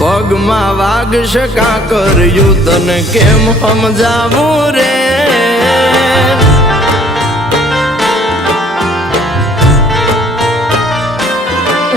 પગમાં વાગશ કર્યું તને કેમ સમજાવું રે?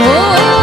Oh